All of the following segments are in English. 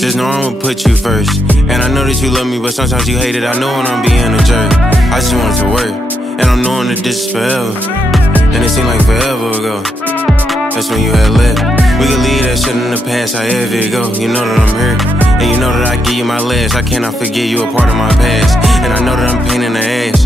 Just know I'ma put you first. And I know that you love me, but sometimes you hate it. I know when I'm being a jerk. I just want to work. And I'm knowing that this is forever. And it seemed like forever ago. That's when you had left. We can leave that shit in the past, however it go. You know that I'm here. And you know that I give you my last. I cannot forget you a part of my past. And I know that I'm pain in the ass.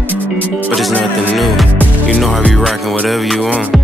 But it's nothing new. You know I be rocking whatever you want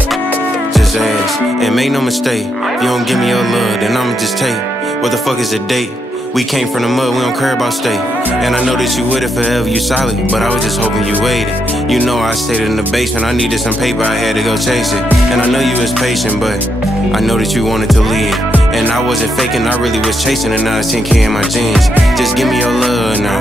just ask. And make no mistake, you don't give me your love, then I'ma just take. What the fuck is a date? We came from the mud, we don't care about state. And I know that you with it forever, you solid. But I was just hoping you waited. You know I stayed in the basement, I needed some paper, I had to go chase it. And I know you was patient, but I know that you wanted to leave. And I wasn't faking, I really was chasing, and now it's 10K in my jeans. Just give me your love now.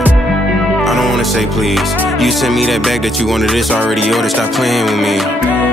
I don't wanna say please. You sent me that bag that you wanted, it's already ordered, stop playing with me.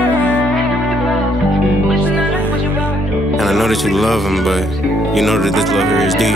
That you love him, but you know that this love here is deep.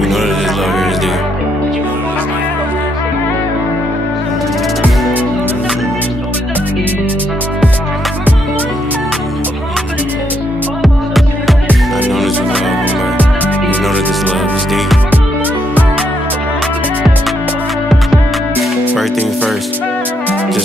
You know that this love here is deep.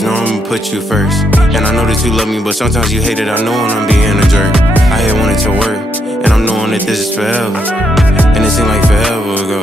Know I'ma put you first. And I know that you love me, but sometimes you hate it. I know when I'm being a jerk. I had wanted to work, and I'm knowing that this is forever. And it seemed like forever ago.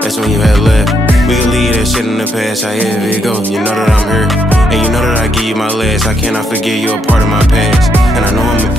That's when you had left. We can leave that shit in the past, however it go. You know that I'm here, and you know that I give you my last. I cannot forget you're a part of my past. And I know I'm a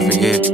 cannot forget.